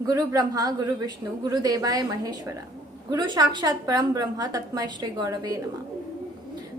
गुरु ब्रह्मा गुरु विष्णु गुरु देवाय महेश्वरा गुरु साक्षात परम ब्रह्मा तत्मय श्री गौरवे नमः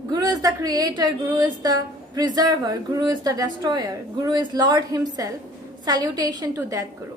Guru is the creator, Guru is the preserver, Guru is the destroyer, Guru is Lord himself. Salutation to that Guru.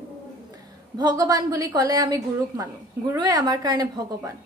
ভগৱান বুলি ক'লে আমি গুৰুক মানো গুৰুৱে আমাৰ কাৰণে ভগৱান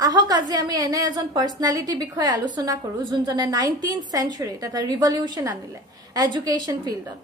আহক আজি আমি এনে এজন পাৰ্চনেলিটিৰ বিষয়ে আলোচনা কৰোঁ যোনজনে নাইনটিন চেঞ্চুৰীত এটা ৰিভলিউশ্যন আনিলে এডুকেশ্যন ফিল্ডত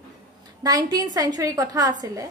নাইনটিন চেঞ্চুৰীৰ কথা আছিলে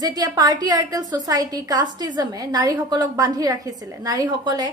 যেতিয়া পাৰ্টি আৰ্কেল ছ'চাইটি কাষ্টিজমে নাৰীসকলক বান্ধি ৰাখিছিলে নাৰীসকলে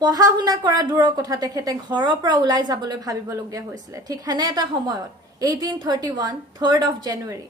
পঢ়া শুনা কৰা দূৰৰ কথা তেখেতে ঘৰৰ পৰা ওলাই যাবলৈ ভাবিবলগীয়া হৈছিলে। ঠিক সেনে এটা সময়ত eighteen thirty one third of January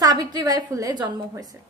Savitribai Phule জন্ম হৈছিল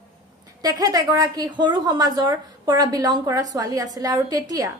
তেখেত এগৰাকী সৰু সমাজৰ পৰা বিলং কৰা ছোৱালী আছিলে আৰু তেতিয়া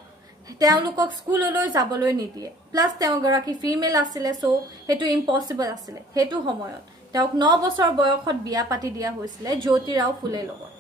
তেওঁলোকক স্কুললৈ যাবলৈ নিদিয়ে। প্লাছ তেওঁ এগৰাকী ফিমেল আছিলে চ' সেইটো ইম্পচিবল আছিলে। সেইটো সময়ত তেওঁক ন বছৰ বয়সত বিয়া পাতি দিয়া হৈছিলে জ্যোতিৰাও ফুলেৰ লগত।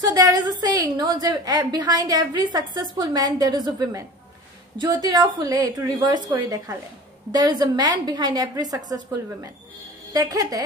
চ' দেৰ ইজ এ ছেইং ন যে behind every successful man there is a woman Jyotirao Phule এইটো ৰিভাৰ্চ কৰি দেখালে। There is a man behind every successful woman তেখেতে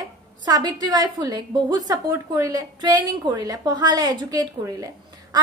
সাবিত্ৰীবাই ফুলেক বহুত ছাপৰ্ট কৰিলে ট্ৰেইনিং কৰিলে পঢ়ালে এডুকেট কৰিলে।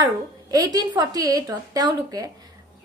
আৰু এইটিন ফৰ্টি এইটত তেওঁলোকে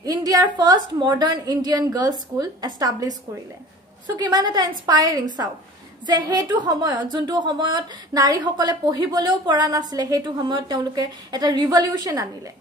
ইণ্ডিয়াৰ first modern Indian girls school establish কৰিলে। চ' কিমান এটা ইনস্পায়াৰিং চাওক। যে সেইটো সময়ত যোনটো সময়ত নাৰীসকলে পঢ়িবলৈও পৰা নাছিলে সেইটো সময়ত তেওঁলোকে এটা ৰিভলিউশ্যন আনিলে।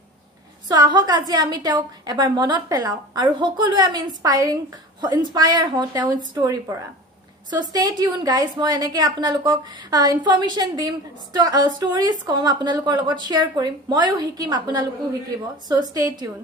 চ' আহক আজি আমি তেওঁক এবাৰ মনত পেলাওঁ আৰু সকলোৱে আমি ইনস্পায়াৰিং ইনস্পায়াৰ হওঁ তেওঁৰ ষ্টৰীৰ পৰা। চ' ষ্টে টিউন গাইজ মই এনেকৈ আপোনালোকক ইনফৰ্মেশ্যন দিম ষ্টৰিজ ক'ম আপোনালোকৰ লগত শ্বেয়াৰ কৰিম ময়ো শিকিম আপোনালোকেও শিকিব। চ' ষ্টে টিউন